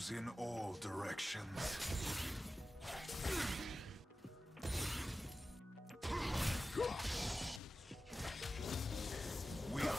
arrows in all directions. We are not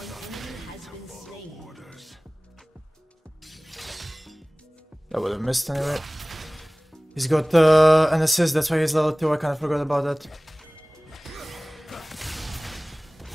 made to follow orders. That would have missed anyway. He's got uh, an assist, that's why he's level 2, I kind of forgot about that.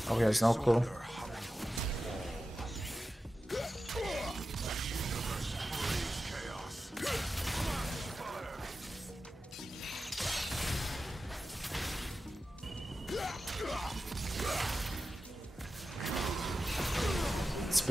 Okay, it's has no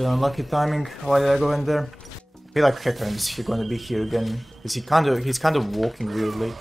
unlucky timing. Why did I go in there? I feel like Hecarim is he gonna be here again. Cause he kind of he's kind of walking weirdly.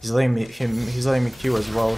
He's letting me him he's letting me Q as well.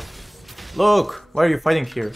Look, why are you fighting here?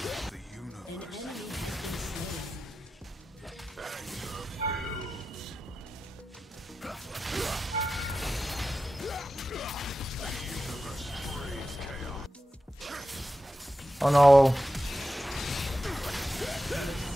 Oh no.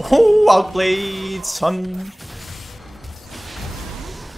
Oh, outplayed, son.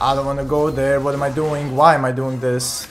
I don't want to go there. What am I doing? Why am I doing this?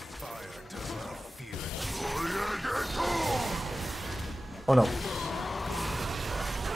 Oh no.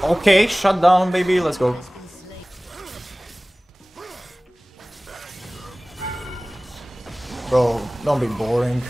Okay, shut down, baby. Let's go. Bro, don't be boring.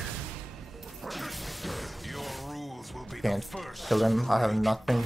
Can't kill him. I have nothing.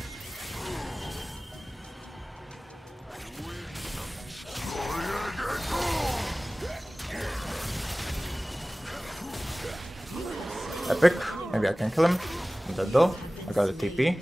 Epic. Maybe I can kill him. I'm dead though. I got a TP.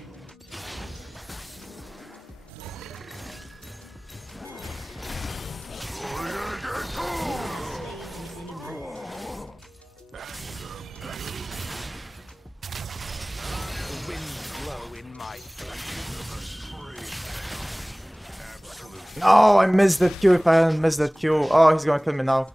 No, I missed that Q if I hadn't missed that Q. Oh, he's gonna kill me now.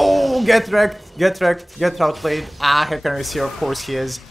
Oh, get wrecked, get wrecked, get outplayed. Ah, Hecarim is here, of course he is.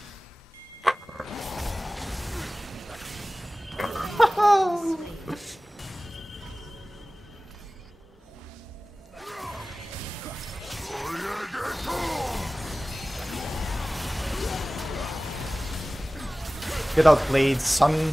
Get outplayed, son.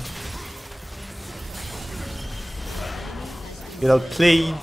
Get outplayed.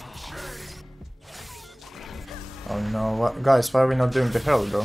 Oh no, what, guys, why are we not doing the hell bro?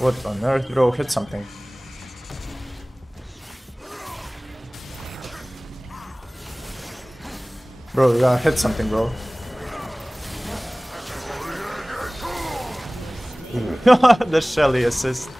What on earth, bro? Hit something. Bro, you gotta hit something, bro. the Shelly assist.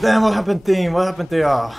Damn, what happened team? What happened to y'all?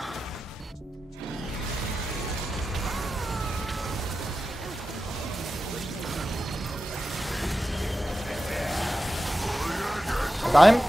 I got him?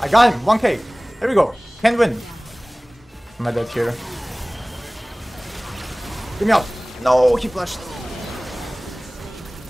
I got him! 1k! There we go! Can win! Am I dead here? Get me out! No, he flashed!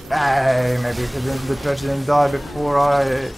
Hey, maybe didn't, the Thresh didn't die before I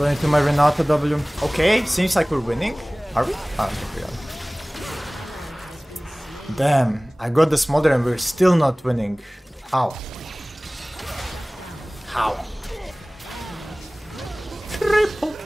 go into my Renata W. Okay, seems like we're winning. Are we? Ah, I think we are. Damn, I got the smolder and we're still not winning. How? How? Triple.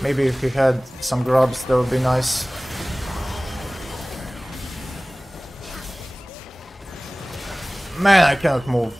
Maybe if we had some grubs, that would be nice. Man, I cannot move.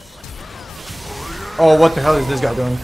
Oh, what the hell is this guy doing?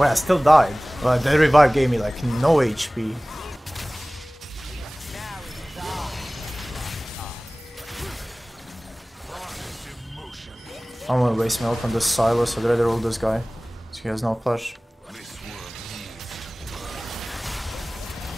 Well, I still died. Well, the revive gave me like no HP. I'm gonna waste my ult on this Sylas, I'd rather ult this guy. So he has no flash.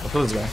I'll kill this guy.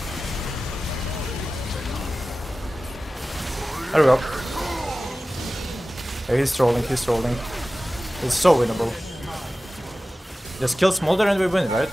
There we go. Yeah, he's trolling, he's trolling. It's so winnable. Just kill Smolder and we win, right?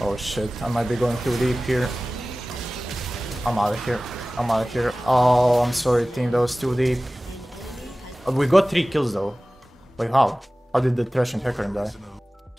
Oh shit, I might be going too deep here. I'm out of here. I'm out of here. Oh, I'm sorry team, that was too deep. Uh, we got three kills though. Wait, how? How did the Thresh and Hecarim die?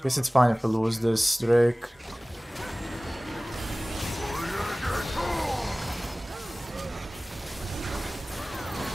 Guess it's fine if we lose this Drake.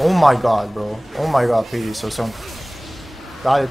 Oh my god, bro. Oh my god, please, so some. Got it.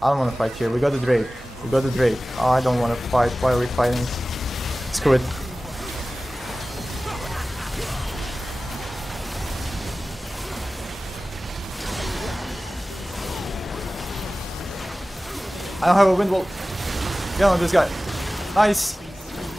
I don't wanna fight here. We got the Drake. We got the Drake. Oh, I don't wanna fight. Why are we fighting? Screw it. I don't have a wind wall. Get on this guy. Nice.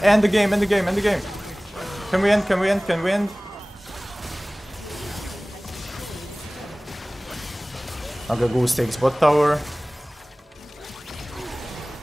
End the game, end the game, end the game. Can we end? Can we end? Can we end? Okay, Goose takes bot tower.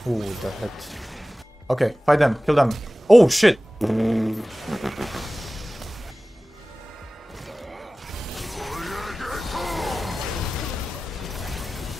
Ooh, the heck. Okay, fight them, kill them. Oh shit!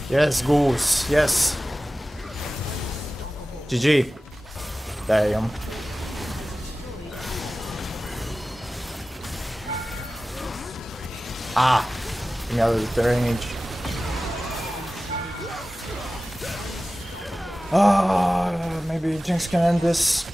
Yes, Goose, yes. GG. Damn. Ah! Get me out of the range. Ah, maybe Jinx can end this.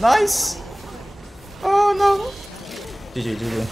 Nice! Oh no! GG, GG.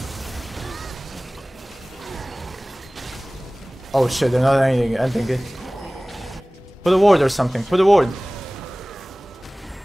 Oh shit, they're not ending, ending it. Put a ward or something, put a ward!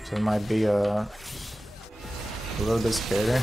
So it might be uh, a little bit scary.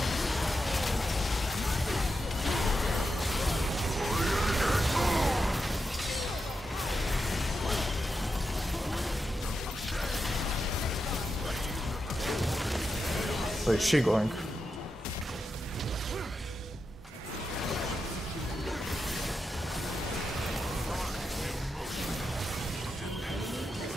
Where is she going?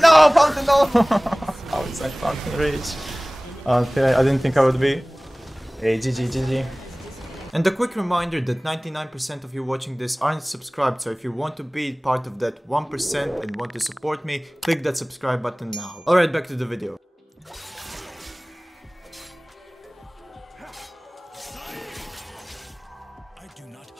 No, Fountain, no! How is that Fountain Rage? Uh, okay, I didn't think I would be. Hey, GG, GG. And a quick reminder that 99% of you watching this aren't subscribed, so if you want to be part of that 1% and want to support me, click that subscribe button now. Alright, back to the video.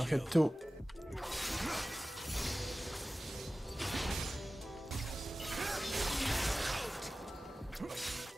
Okay, two.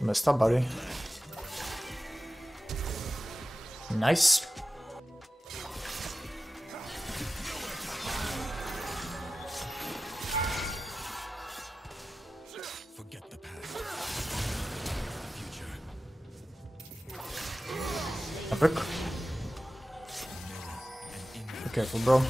Messed up, buddy. Nice. Forget the past. A brick. Careful, bro.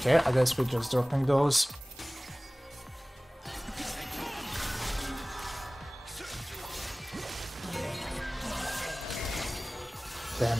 Okay, I guess we're just dropping those. Damn.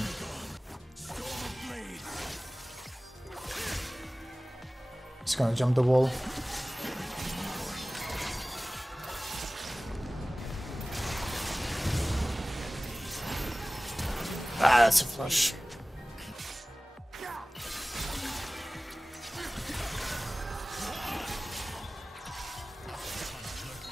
He's gonna jump the wall. That's a flush.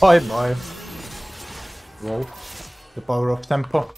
Bye bye. Roll. The power of tempo.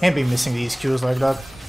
Can't be missing these Qs like that.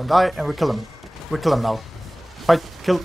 Don't die, and we kill him. We kill him now. Fight, kill.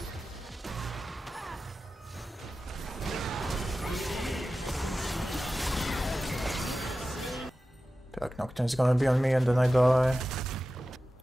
Like Nocturne's gonna be on me and then I die.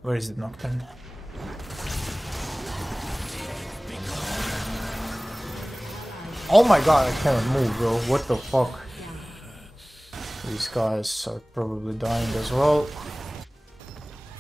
Where is it, Nocturne? Oh my god, I can't move, bro. What the fuck? These guys are probably dying as well.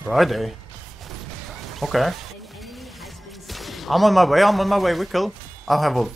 They? Okay. I'm on my way, I'm on my way, we kill. I have ult.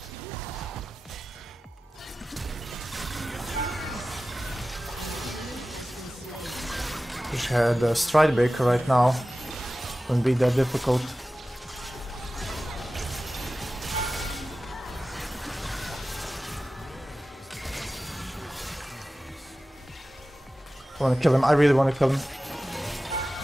Wish I had a Stridebreaker right now. Wouldn't be that difficult. I wanna kill him, I really wanna kill him.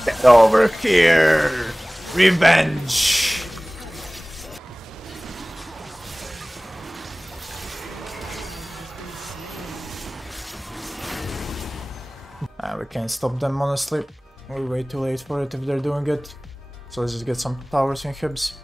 Get over here! Revenge! Ah, we can't stop them honestly. We're way too late for it if they're doing it. So let's just get some towers inhibs.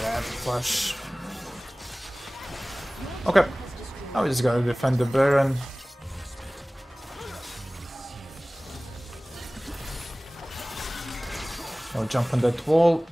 Yeah, flash. Okay. Now we just gotta defend the Baron. I'll jump on that wall.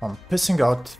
I'm pissing out.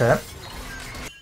Okay.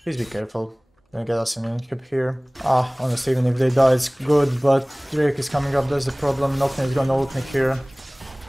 Please be careful. Gonna get us an inhib here. Ah, honestly, even if they die, it's good, but Drake is coming up, that's the problem. Nothing is gonna ult me here.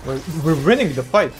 We're, we're winning the fight.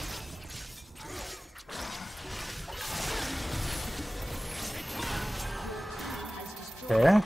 Okay.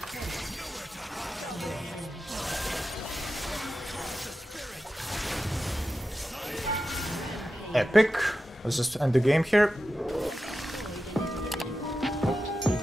Epic. Let's just end the game here.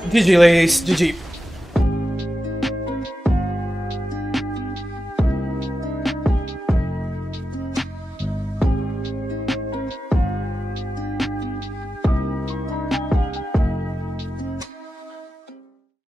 GG ladies, GG.